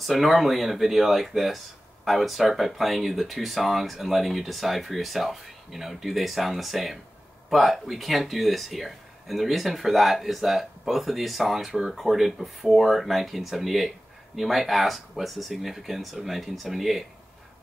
So normally in a video like this, I would start by playing you the two songs and letting you decide for yourself. You know, do they sound the same? But we can't do this here. And the reason for that is that both of these songs were recorded before 1978. You might ask, what's the significance of 1978?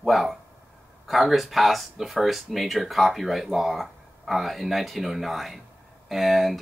Well, Congress passed the first major copyright law uh, in 1909. And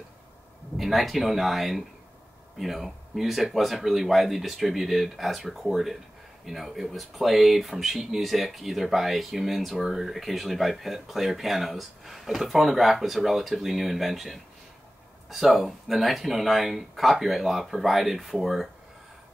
in 1909, you know, music wasn't really widely distributed as recorded. You know, it was played from sheet music either by humans or occasionally by player pianos, but the phonograph was a relatively new invention. So, the 1909 copyright law provided for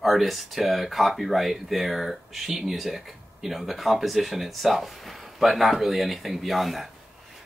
artists to copyright their sheet music, you know, the composition itself, but not really anything beyond that.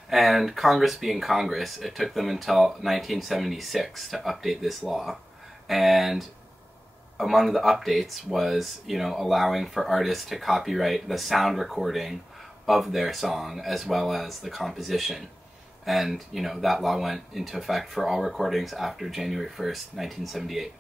And Congress being Congress, it took them until 1976 to update this law. And among the updates was, you know, allowing for artists to copyright the sound recording of their song as well as the composition. And, you know, that law went into effect for all recordings after January 1st, 1978.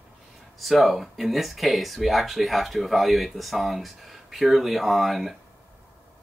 So, in this case, we actually have to evaluate the songs purely on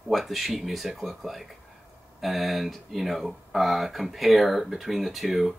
what the sheet music looked like. And, you know, uh, compare between the two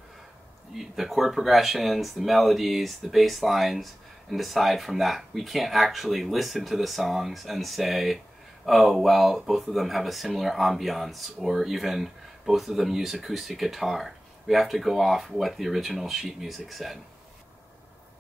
the chord progressions, the melodies, the bass lines, and decide from that. We can't actually listen to the songs and say, oh, well, both of them have a similar ambiance, or even both of them use acoustic guitar. We have to go off what the original sheet music said.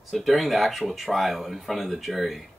So during the actual trial in front of the jury,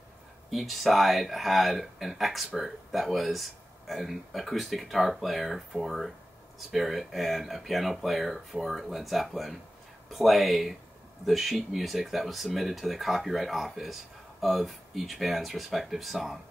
each side had an expert that was an acoustic guitar player for Spirit and a piano player for Led Zeppelin play the sheet music that was submitted to the Copyright Office of each band's respective song.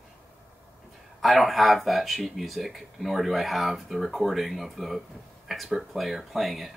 I don't have that sheet music, nor do I have the recording of the expert player playing it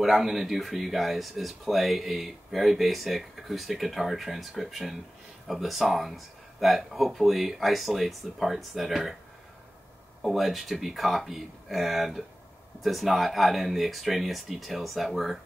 what I'm going to do for you guys is play a very basic acoustic guitar transcription of the songs that hopefully isolates the parts that are alleged to be copied and does not add in the extraneous details that were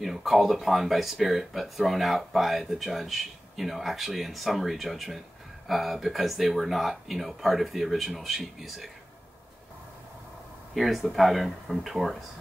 you know called upon by spirit but thrown out by the judge you know actually in summary judgment uh, because they were not you know part of the original sheet music. Here's the pattern from Taurus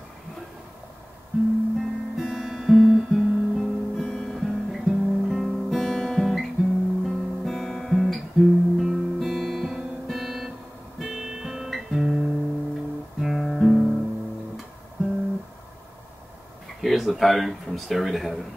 Here's the pattern from Stairway to Heaven.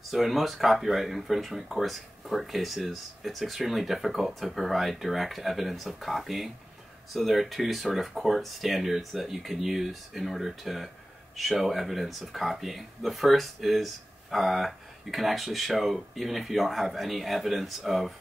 So in most copyright infringement court cases, it's extremely difficult to provide direct evidence of copying. So there are two sort of court standards that you can use in order to show evidence of copying. The first is uh, you can actually show, even if you don't have any evidence of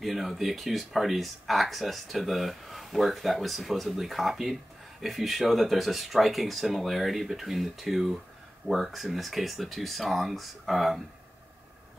you know, the accused party's access to the work that was supposedly copied, if you show that there's a striking similarity between the two works, in this case the two songs, um,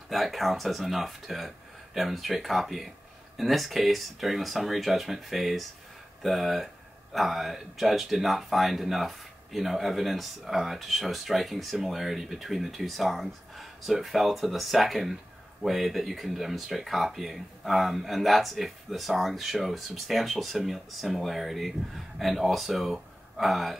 that counts as enough to demonstrate copying. In this case, during the summary judgment phase, the uh, judge did not find enough you know, evidence uh, to show striking similarity between the two songs. So it fell to the second way that you can demonstrate copying. Um, and that's if the songs show substantial similarity and also uh,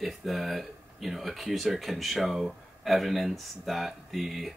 if the you know accuser can show evidence that the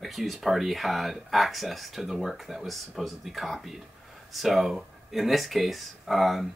accused party had access to the work that was supposedly copied. So in this case, um,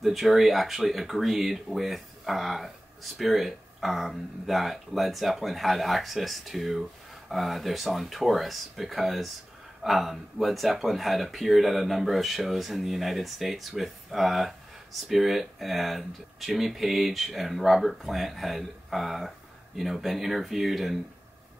the jury actually agreed with uh, Spirit um, that Led Zeppelin had access to uh, their song Taurus because um, Led Zeppelin had appeared at a number of shows in the United States with uh, Spirit and Jimmy Page and Robert Plant had uh, you know been interviewed and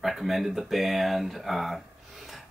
recommended the band. Uh,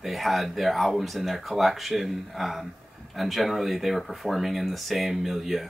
they had their albums in their collection, um, and generally they were performing in the same milieu.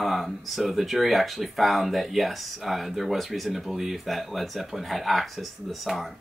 Um, so the jury actually found that yes, uh, there was reason to believe that Led Zeppelin had access to the song.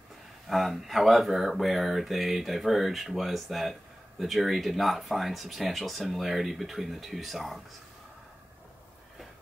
Um, however, where they diverged was that the jury did not find substantial similarity between the two songs.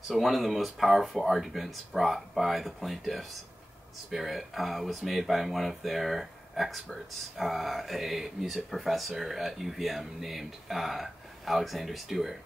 So, one of the most powerful arguments brought by the plaintiffs' spirit uh, was made by one of their experts, uh, a music professor at UVM named uh, Alexander Stewart.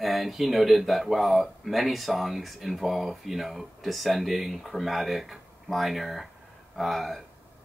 And he noted that while many songs involve, you know, descending, chromatic, minor uh,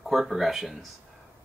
chord progressions,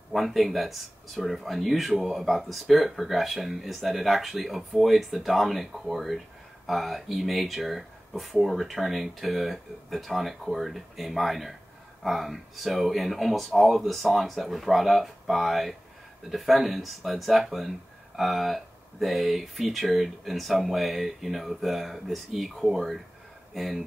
one thing that's sort of unusual about the spirit progression is that it actually avoids the dominant chord, uh, E major, before returning to the tonic chord, A minor. Um, so in almost all of the songs that were brought up by the defendants, Led Zeppelin, uh, they featured in some way, you know, the this E chord in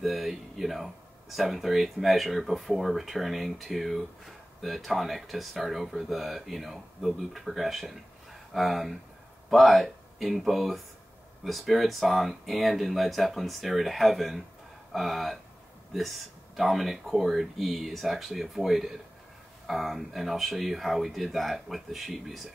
the you know seventh or eighth measure before returning to the tonic to start over the you know the looped progression. Um, but in both the Spirit song and in Led Zeppelin's Stairway to Heaven, uh, this dominant chord E is actually avoided. Um, and I'll show you how we did that with the sheet music.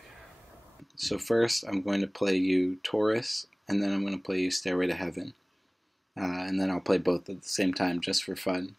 So first I'm going to play you Taurus, and then I'm going to play you Stairway to Heaven. Uh, and then I'll play both at the same time just for fun.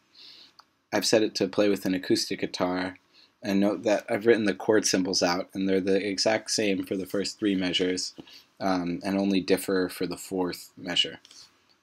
I've set it to play with an acoustic guitar, and note that I've written the chord symbols out, and they're the exact same for the first three measures, um, and only differ for the fourth measure.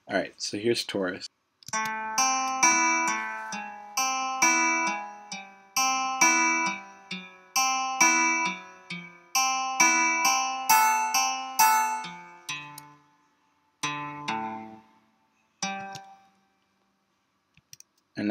Alright, so here's Taurus.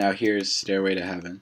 Now here's Stairway to Heaven.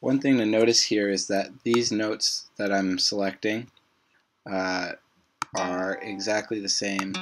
One thing to notice here is that these notes that I'm selecting uh, are exactly the same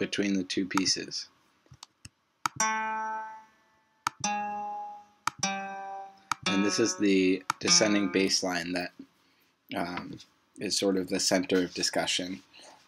between the two pieces. This is the descending bass line that um, is sort of the center of discussion.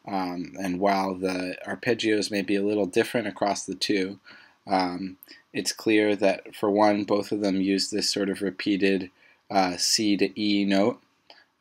Um, and while the arpeggios may be a little different across the two, um, it's clear that for one, both of them use this sort of repeated uh, C to E note.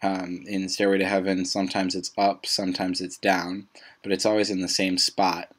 Um, in Stairway to Heaven, sometimes it's up, sometimes it's down, but it's always in the same spot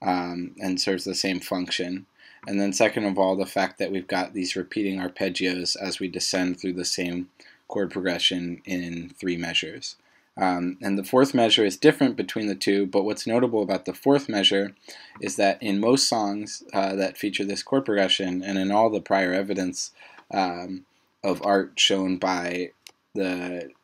um, and serves the same function. And then second of all, the fact that we've got these repeating arpeggios as we descend through the same chord progression in three measures. Um, and the fourth measure is different between the two, but what's notable about the fourth measure is that in most songs uh, that feature this chord progression, and in all the prior evidence um, of art shown by the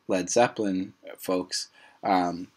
Led Zeppelin folks, um,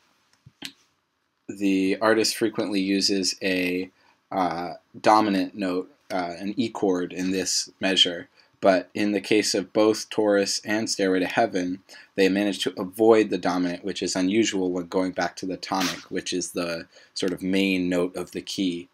the artist frequently uses a uh, dominant note uh, an E chord in this measure. But in the case of both Taurus and Stairway to Heaven, they managed to avoid the dominant, which is unusual when going back to the tonic, which is the sort of main note of the key,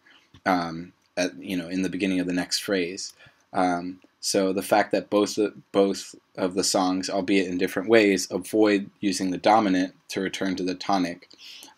um, at, you know, in the beginning of the next phrase. Um, so the fact that both both of the songs, albeit in different ways, avoid using the dominant to return to the tonic,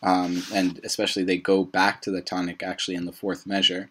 um, and especially they go back to the tonic actually in the fourth measure,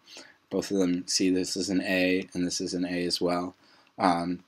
both of them see this as an A and this is an A as well. Um,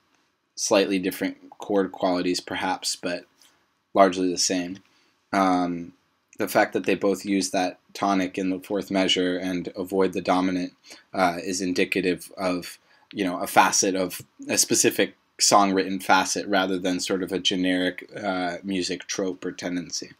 slightly different chord qualities perhaps, but largely the same. Um, the fact that they both use that tonic in the fourth measure and avoid the dominant uh, is indicative of you know a facet of a specific song written facet rather than sort of a generic uh, music trope or tendency.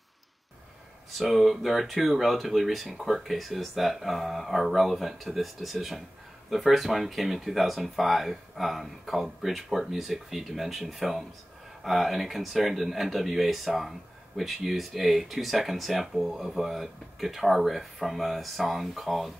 So there are two relatively recent court cases that uh, are relevant to this decision. The first one came in 2005, um, called Bridgeport Music v. Dimension Films, uh, and it concerned an NWA song which used a two-second sample of a guitar riff from a song called,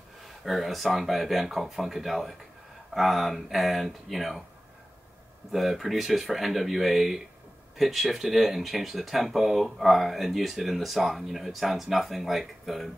or a song by a band called Funkadelic. Um, and, you know, the producers for NWA pitch shifted it and changed the tempo uh, and used it in the song. You know, it sounds nothing like the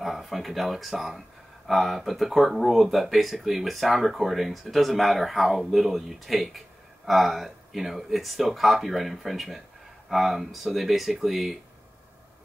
uh, Funkadelic song. Uh, but the court ruled that basically with sound recordings, it doesn't matter how little you take. Uh, you know, it's still copyright infringement. Um, so they basically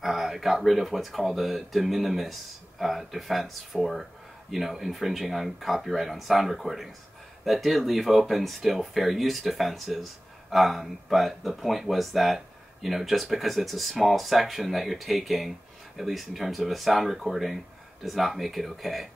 uh, got rid of what's called a de minimis uh, defense for, you know, infringing on copyright on sound recordings. That did leave open still fair use defenses, um, but the point was that, you know, just because it's a small section that you're taking, at least in terms of a sound recording, does not make it okay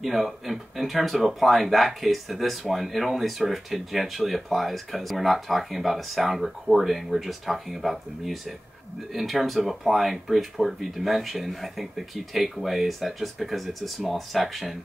you know, in, in terms of applying that case to this one, it only sort of tangentially applies because we're not talking about a sound recording, we're just talking about the music. In terms of applying Bridgeport v. Dimension, I think the key takeaway is that just because it's a small section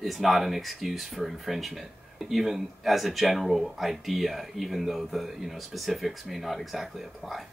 is not an excuse for infringement. Even as a general idea, even though the you know specifics may not exactly apply.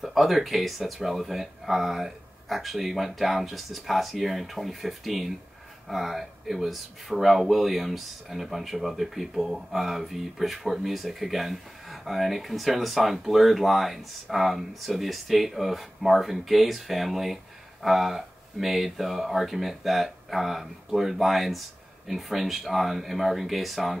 The other case that's relevant uh, actually went down just this past year in 2015 uh, it was Pharrell Williams and a bunch of other people uh, v. Bridgeport Music again. Uh, and it concerned the song Blurred Lines. Um, so the estate of Marvin Gaye's family uh, made the argument that um, Blurred Lines infringed on a Marvin Gaye song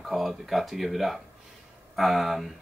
called Got to Give It Up. Um,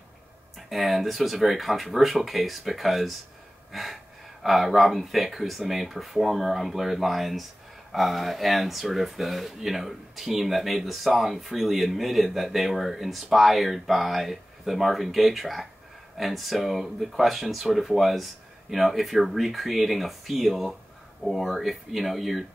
and this was a very controversial case because uh, Robin Thicke, who's the main performer on Blurred Lines, uh, and sort of the you know team that made the song freely admitted that they were inspired by the Marvin Gaye track, and so the question sort of was, you know, if you're recreating a feel, or if you know you're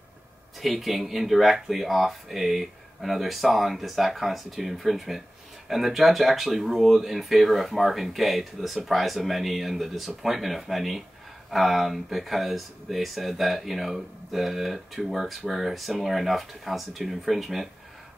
taking indirectly off a another song, does that constitute infringement? And the judge actually ruled in favor of Marvin Gaye, to the surprise of many and the disappointment of many, um, because they said that you know the two works were similar enough to constitute infringement,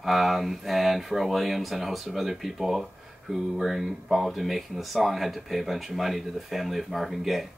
um, and Pharrell Williams and a host of other people who were involved in making the song had to pay a bunch of money to the family of Marvin Gaye.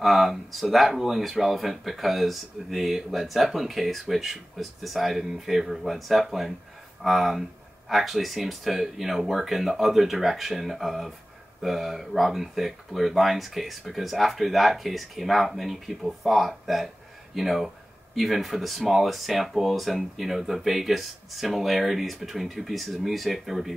Um, so that ruling is relevant because the Led Zeppelin case, which was decided in favor of Led Zeppelin, um, actually seems to you know work in the other direction of the Robin Thicke Blurred Lines case because after that case came out, many people thought that, you know, even for the smallest samples and you know the vaguest similarities between two pieces of music, there would be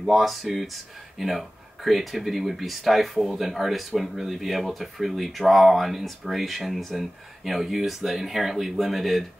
lawsuits. You know, creativity would be stifled, and artists wouldn't really be able to freely draw on inspirations and you know use the inherently limited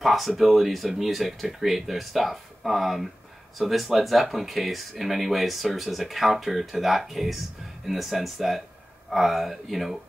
possibilities of music to create their stuff. Um, so this Led Zeppelin case, in many ways, serves as a counter to that case, in the sense that, uh, you know,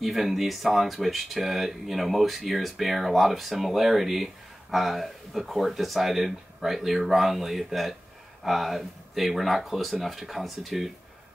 even these songs, which to you know most ears bear a lot of similarity, uh, the court decided, rightly or wrongly, that uh, they were not close enough to constitute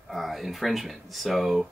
uh, infringement. So,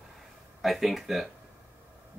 I think that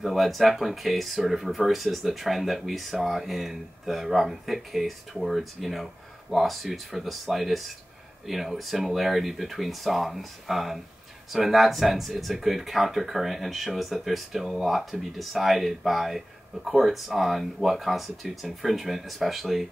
the Led Zeppelin case sort of reverses the trend that we saw in the Robin Thicke case towards you know lawsuits for the slightest, you know, similarity between songs. Um, so in that sense, it's a good countercurrent and shows that there's still a lot to be decided by the courts on what constitutes infringement, especially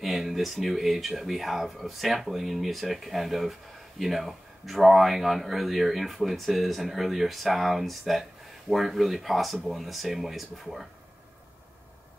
in this new age that we have of sampling in music and of, you know, drawing on earlier influences and earlier sounds that weren't really possible in the same ways before.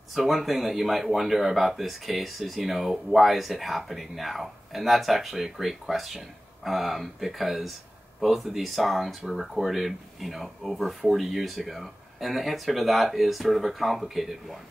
So one thing that you might wonder about this case is, you know, why is it happening now? And that's actually a great question um, because both of these songs were recorded, you know, over 40 years ago. And the answer to that is sort of a complicated one.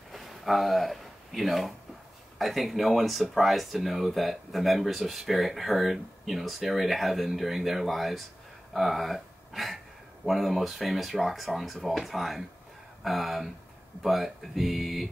Uh, you know, I think no one's surprised to know that the members of Spirit heard, you know, Stairway to Heaven during their lives. Uh, one of the most famous rock songs of all time. Um, but the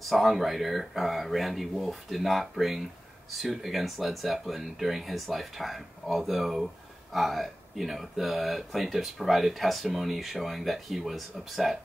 songwriter uh, Randy Wolfe did not bring suit against Led Zeppelin during his lifetime, although uh, you know the plaintiffs provided testimony showing that he was upset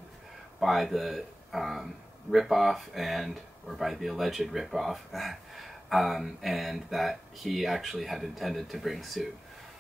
by the um, ripoff and or by the alleged ripoff, um, and that he actually had intended to bring suit.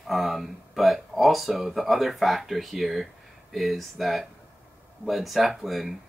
Um, but also the other factor here is that Led Zeppelin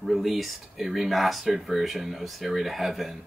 released a remastered version of Stairway to Heaven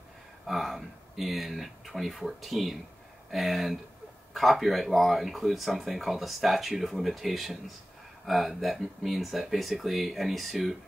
um, in 2014, and copyright law includes something called a statute of limitations. Uh, that means that basically any suit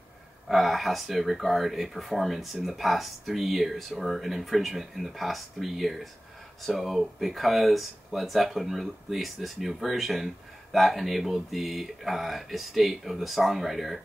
uh, has to regard a performance in the past three years or an infringement in the past three years. So because Led Zeppelin released this new version, that enabled the uh, estate of the songwriter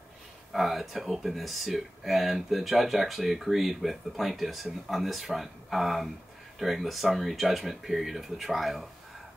uh, to open this suit. And the judge actually agreed with the plaintiffs in, on this front um, during the summary judgment period of the trial,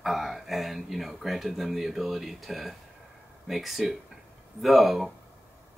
uh, and you know granted them the ability to make suit. Though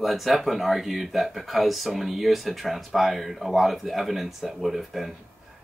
Led Zeppelin argued that because so many years had transpired, a lot of the evidence that would have been,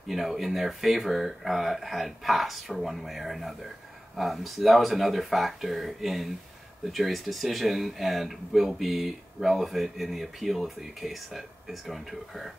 you know, in their favor uh, had passed for one way or another. Um, so that was another factor in the jury's decision and will be relevant in the appeal of the case that is going to occur.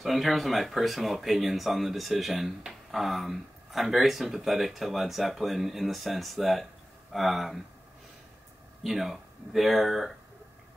So, in terms of my personal opinions on the decision, um, I'm very sympathetic to Led Zeppelin in the sense that, um, you know, their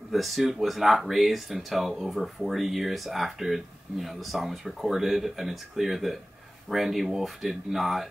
the suit was not raised until over 40 years after you know the song was recorded, and it's clear that Randy Wolfe did not,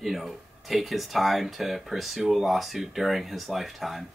you know, take his time to pursue a lawsuit during his lifetime.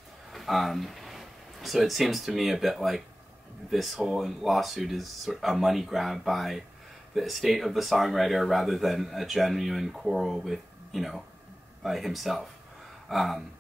Um, so it seems to me a bit like this whole lawsuit is a money grab by the estate of the songwriter rather than a genuine quarrel with, you know, by himself. Um,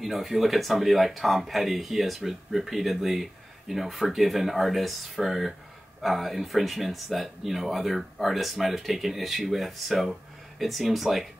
you know, if you look at somebody like Tom Petty, he has re- repeatedly, you know, forgiven artists for uh, infringements that you know other artists might have taken issue with. So it seems like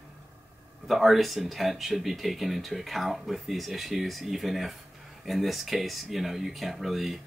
the artist's intent should be taken into account with these issues, even if in this case, you know, you can't really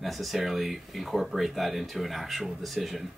necessarily incorporate that into an actual decision.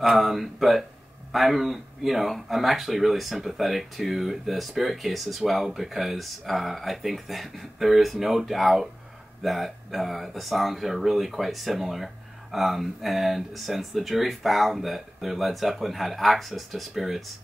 Um, but I'm, you know, I'm actually really sympathetic to the spirit case as well because uh, I think that there is no doubt that uh, the songs are really quite similar. Um, and since the jury found that their Led Zeppelin had access to Spirit's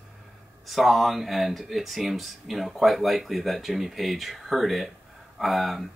song, and it seems, you know, quite likely that Jimmy Page heard it, um,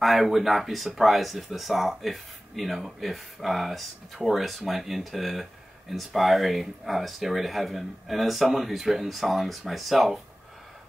I would not be surprised if the song, if you know, if uh, Taurus went into inspiring uh, Stairway to Heaven. And as someone who's written songs myself,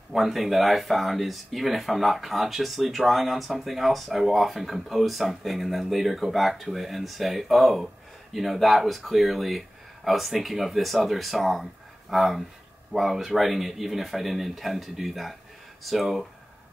one thing that I've found is even if I'm not consciously drawing on something else, I will often compose something and then later go back to it and say, oh, you know, that was clearly, I was thinking of this other song um, while I was writing it, even if I didn't intend to do that. So,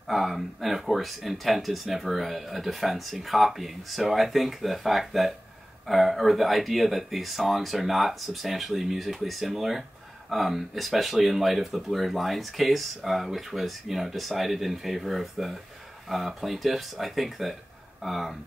um, and of course, intent is never a, a defense in copying. So I think the fact that uh, or the idea that these songs are not substantially musically similar, um, especially in light of the blurred lines case, uh, which was you know decided in favor of the uh, plaintiffs. I think that um,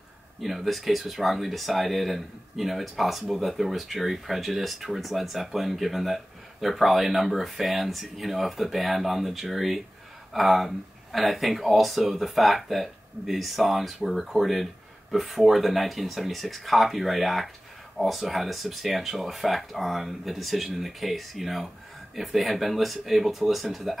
you know this case was wrongly decided, and you know it's possible that there was jury prejudice towards Led Zeppelin, given that there are probably a number of fans you know of the band on the jury, um, and I think also the fact that these songs were recorded before the 1976 Copyright Act also had a substantial effect on the decision in the case. You know, if they had been able to listen to the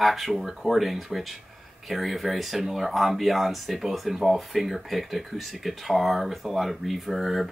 actual recordings, which carry a very similar ambiance, they both involve finger-picked acoustic guitar with a lot of reverb.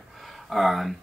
Um,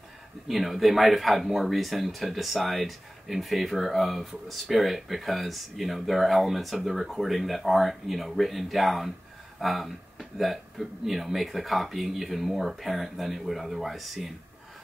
you know, they might have had more reason to decide in favor of Spirit because you know there are elements of the recording that aren't you know written down. Um, that you know make the copying even more apparent than it would otherwise seem.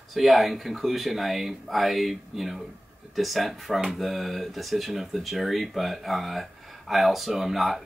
So yeah, in conclusion, I I you know dissent from the decision of the jury, but uh, I also am not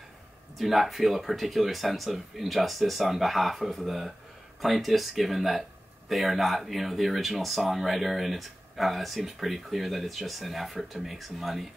do not feel a particular sense of injustice on behalf of the plaintiffs, given that they are not you know the original songwriter, and it uh, seems pretty clear that it's just an effort to make some money.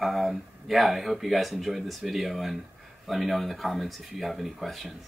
Um, yeah, I hope you guys enjoyed this video and let me know in the comments if you have any questions.